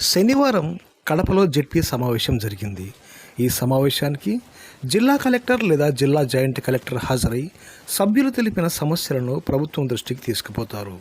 శనివారం కడపలో జెడ్పీ సమావేశం జరిగింది. ఈ సమావేశానికి జిల్లా కలెక్టర్ లేదా జిల్లా జాయింట్ కలెక్టర్ హాజరై సభ్యులు తెలిపిన సమస్యలను ప్రభుత్వం దృష్టికి తీసుకుపోతారు.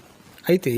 అయితే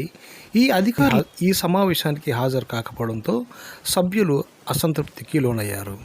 ఈ అధికారులు ఈ సమావేశానికి హాజరు కాకపోవడంతో సభ్యులు అసంతృప్తికి లోనయ్యారు.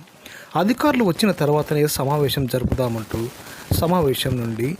అధికారులు వచ్చిన తర్వాతనే సమావేశం జరుపుదామంటూ సమావేశం నుండి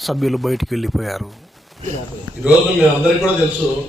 సభ్యులు బయటికి వెళ్ళిపోయారు. ఈరోజు మీ అందరికీ కూడా తెలుసు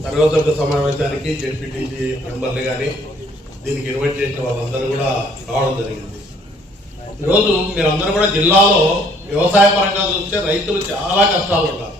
సర్వసభ్య సమావేశానికి జెడ్పీటీసీ మెంబర్లు కానీ దీనికి ఇన్వైట్ చేసిన వాళ్ళందరూ కూడా రావడం జరిగింది. ఈరోజు మీరందరూ కూడా జిల్లాలో వ్యవసాయ పరంగా చూస్తే రైతులు చాలా కష్టాలు ఉన్నారు.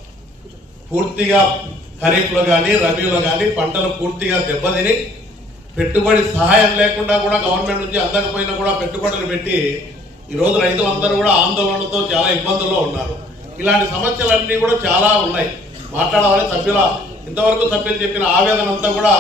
పూర్తిగా ఖరీఫ్లో కానీ రబీలో కానీ పంటలు పూర్తిగా దెబ్బతిని పెట్టుబడి సహాయం లేకుండా కూడా గవర్నమెంట్ నుంచి అందకపోయినా కూడా పెట్టుబడులు పెట్టి ఈరోజు రైతులందరూ కూడా ఆందోళనతో చాలా ఇబ్బందుల్లో ఉన్నారు. ఇలాంటి సమస్యలన్నీ కూడా చాలా ఉన్నాయి. మాట్లాడాలని సభ్యుల ఇంతవరకు సభ్యులు చెప్పిన ఆవేదన అంతా కూడా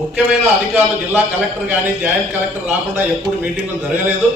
ముఖ్యమైన అధికారులు జిల్లా కలెక్టర్ కానీ జాయింట్ కలెక్టర్ రాకుండా ఎప్పుడు మీటింగులు జరగలేదు.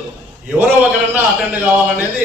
ఎవరో ఒకరన్నా అటెండ్ కావాలనేది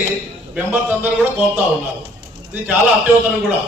మెంబర్స్ అందరూ కూడా కోరుతా ఉన్నారు. ఇది చాలా అత్యవసరం కూడా.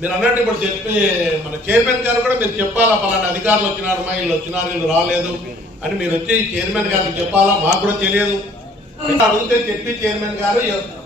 మీరు అన్నట్టు ఇప్పుడు చెప్పి మన చైర్మన్ గారు కూడా మీరు చెప్పాలా పలానా అధికారులు వచ్చినారు మా వీళ్ళు వచ్చినారు వీళ్ళు రాలేదు అని మీరు వచ్చి చైర్మన్ గారికి చెప్పాలా? మాకు కూడా తెలియదు. అడిగితే చెప్పి చైర్మన్ గారు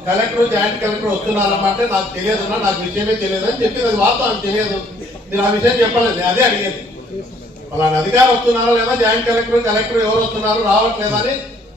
కలెక్టర్ జాయింట్ కలెక్టర్ వస్తున్నారన్నమాట. నాకు తెలియదు నాకు విషయమే తెలియదు అని చెప్పింది. అది వాస్తవం తెలియదు. నేను ఆ విషయం చెప్పలేదు నేను అదే అడిగేది. అలాంటి అధికారులు వస్తున్నారా లేదా? జాయింట్ కలెక్టర్ కలెక్టర్ ఎవరు వస్తున్నారు రావట్లేదా అని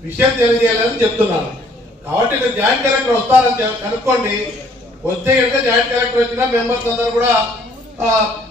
విషయం తెలియజేయలేదని చెప్తున్నారు కాబట్టి మీరు జాయింట్ కలెక్టర్ వస్తారని కనుక్కోండి. వస్తే కనుక జాయింట్ కలెక్టర్ వచ్చినా మెంబర్స్ అందరూ కూడా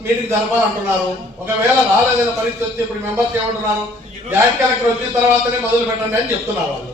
మీటింగ్ జరపాలి అంటున్నారు. ఒకవేళ రాలేదన్న పరిస్థితి వచ్చి ఇప్పుడు మెంబర్స్ ఏమంటున్నారు? జాయింట్ కలెక్టర్ వచ్చిన తర్వాతనే మొదలు పెట్టండి అని చెప్తున్నారు వాళ్ళు.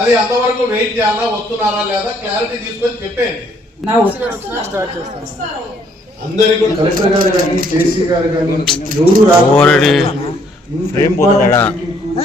అది అంతవరకు వెయిట్ చేయాలా వస్తున్నారా లేదా క్లారిటీ తీసుకొని చెప్పేయండి. నా అందరికీ కలెక్టర్ గారు కానీ జేసీ గారు కానీ ఎవరు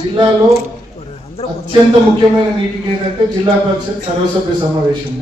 జిల్లాలో అత్యంత ముఖ్యమైన మీటింగ్ ఏంటంటే జిల్లా పరిషత్ సర్వసభ్య సమావేశం.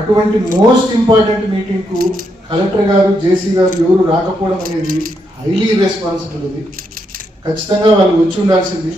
అటువంటి మోస్ట్ ఇంపార్టెంట్ మీటింగ్కు కలెక్టర్ గారు జేసీ గారు ఎవరు రాకపోవడం అనేది హైలీ రెస్పాన్సిబుల్ అది. ఖచ్చితంగా వాళ్ళు వచ్చి ఉండాల్సింది.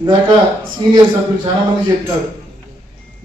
ఇందాక సీనియర్ సభ్యులు చాలా మంది చెప్పినారు.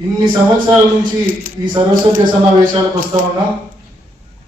ఇన్ని సంవత్సరాల నుంచి ఈ సర్వసభ్య సమావేశాలకు వస్తా ఉన్నాం.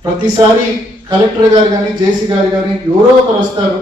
ప్రతిసారి కలెక్టర్ గారు కానీ జేసీ గారు కానీ ఎవరో ఒకరు వస్తారు.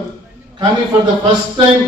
కానీ ఫర్ ద ఫస్ట్ టైం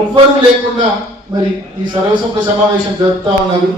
ఎవ్వరూ లేకుండా మరి ఈ సర్వసభ్య సమావేశం జరుపుతా ఉన్నారు.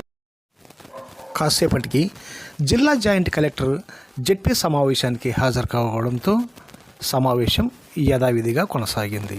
కాసేపటికి జిల్లా జాయింట్ కలెక్టర్ జెడ్పీ సమావేశానికి హాజరు కావడంతో సమావేశం యథావిధిగా కొనసాగింది.